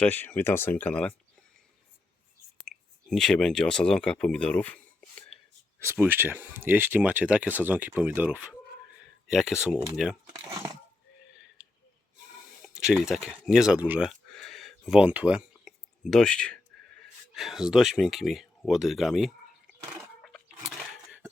Cześć, witam w swoim kanale. Dzisiaj będzie o sadzonkach pomidorów. Spójrzcie, jeśli macie takie sadzonki pomidorów, jakie są u mnie, czyli takie nie za duże, wątłe, dość, z dość miękkimi łodygami,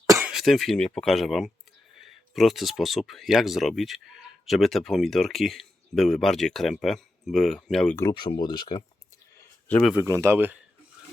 w tym filmie pokażę Wam prosty sposób, jak zrobić, żeby te pomidorki były bardziej krępe, były, miały grubszą łodyżkę, żeby wyglądały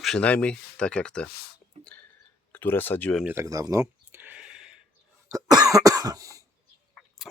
przynajmniej tak jak te, które sadziłem nie tak dawno.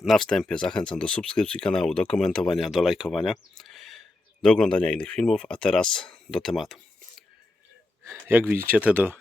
Na wstępie zachęcam do subskrypcji kanału, do komentowania, do lajkowania, do oglądania innych filmów, a teraz do tematu. Jak widzicie, te, do,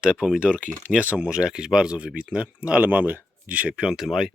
te pomidorki nie są może jakieś bardzo wybitne, no ale mamy dzisiaj 5 maj,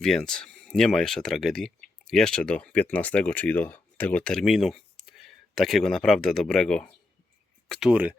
więc nie ma jeszcze tragedii. Jeszcze do 15, czyli do tego terminu takiego naprawdę dobrego, który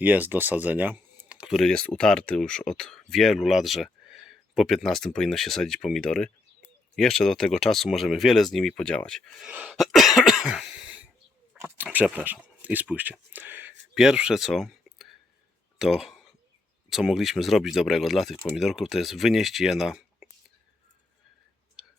jest do sadzenia, który jest utarty już od wielu lat, że po 15 powinno się sadzić pomidory. Jeszcze do tego czasu możemy wiele z nimi podziałać. Przepraszam. I spójrzcie. Pierwsze co, to co mogliśmy zrobić dobrego dla tych pomidorków, to jest wynieść je na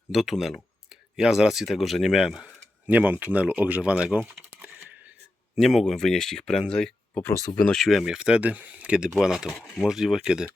do tunelu. Ja z racji tego, że nie miałem, nie mam tunelu ogrzewanego, nie mogłem wynieść ich prędzej. Po prostu wynosiłem je wtedy, kiedy była na to możliwość, kiedy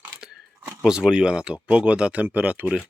pozwoliła na to pogoda, temperatury.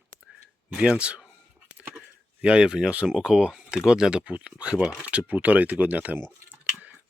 Więc ja je wyniosłem około tygodnia do pół, chyba, czy półtorej tygodnia temu.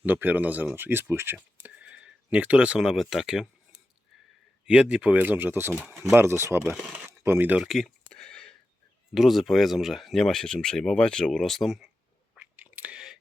Dopiero na zewnątrz. I spójrzcie. Niektóre są nawet takie. Jedni powiedzą, że to są bardzo słabe pomidorki. Drudzy powiedzą, że nie ma się czym przejmować, że urosną.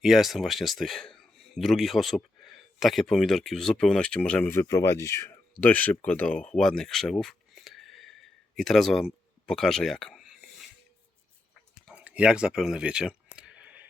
I ja jestem właśnie z tych drugich osób. Takie pomidorki w zupełności możemy wyprowadzić dość szybko do ładnych krzewów. I teraz Wam pokażę jak. Jak zapewne wiecie,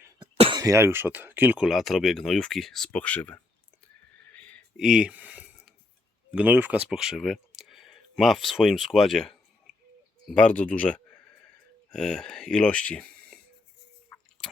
ja już od kilku lat robię gnojówki z pokrzywy. I gnojówka z pokrzywy ma w swoim składzie bardzo duże ilości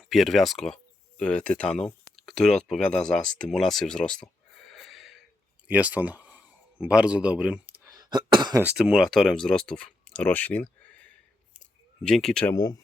pierwiastko e, tytanu, który odpowiada za stymulację wzrostu. Jest on bardzo dobrym stymulatorem wzrostów roślin, dzięki czemu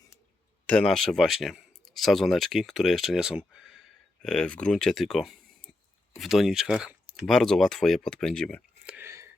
te nasze właśnie sadzoneczki, które jeszcze nie są e, w gruncie, tylko w doniczkach, bardzo łatwo je podpędzimy.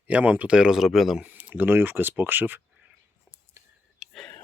Ja mam tutaj rozrobioną gnojówkę z pokrzyw.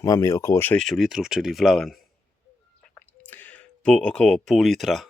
Mam jej około 6 litrów, czyli wlałem pół, około pół litra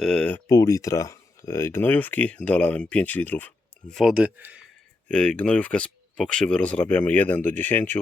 e, pół litra e, gnojówki, dolałem 5 litrów wody. E, Gnojówkę z pokrzywy rozrabiamy 1 do 10,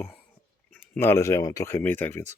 no ale że ja mam trochę mniej, tak więc.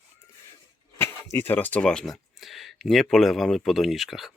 I teraz co ważne, nie polewamy po doniczkach.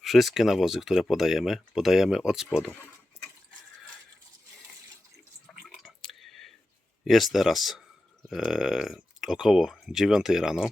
Wszystkie nawozy, które podajemy, podajemy od spodu. Jest teraz około 9 rano,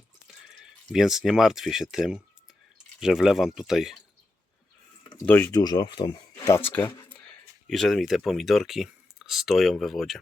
więc nie martwię się tym, że wlewam tutaj dość dużo w tą tackę i że mi te pomidorki stoją we wodzie,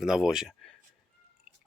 w nawozie.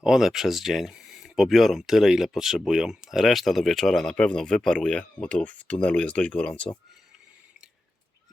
One przez dzień pobiorą tyle, ile potrzebują. Reszta do wieczora na pewno wyparuje, bo tu w tunelu jest dość gorąco.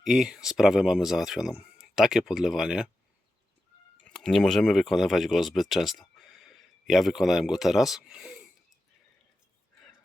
I sprawę mamy załatwioną. Takie podlewanie nie możemy wykonywać go zbyt często. Ja wykonałem go teraz.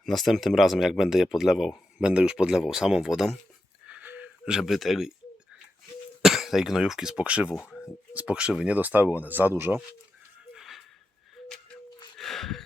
Następnym razem, jak będę je podlewał, będę już podlewał samą wodą, żeby tej, tej gnojówki z pokrzywu, z pokrzywy nie dostały one za dużo.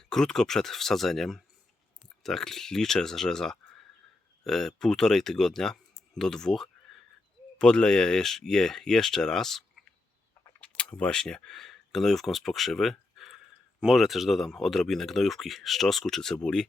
Krótko przed wsadzeniem, tak liczę, że za e, półtorej tygodnia do dwóch, podleję je jeszcze raz właśnie gnojówką z pokrzywy. Może też dodam odrobinę gnojówki z czosnku czy cebuli.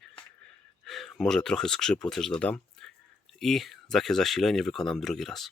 Może trochę skrzypu też dodam. I takie zasilenie wykonam drugi raz.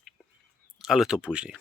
Ale to później.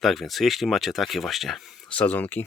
Tak więc, jeśli macie takie właśnie sadzonki,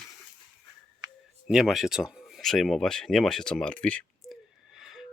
nie ma się co przejmować, nie ma się co martwić.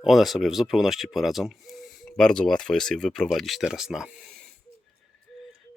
One sobie w zupełności poradzą. Bardzo łatwo jest je wyprowadzić teraz na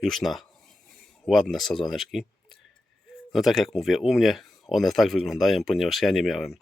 już na ładne sadzoneczki. No tak jak mówię, u mnie one tak wyglądają, ponieważ ja nie miałem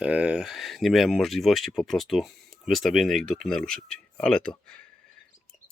e, nie miałem możliwości po prostu wystawienia ich do tunelu szybciej. Ale to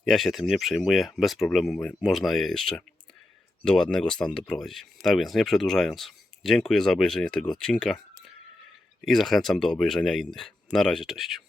ja się tym nie przejmuję. Bez problemu mo- można je jeszcze do ładnego stanu doprowadzić. Tak więc, nie przedłużając, dziękuję za obejrzenie tego odcinka i zachęcam do obejrzenia innych. Na razie, cześć.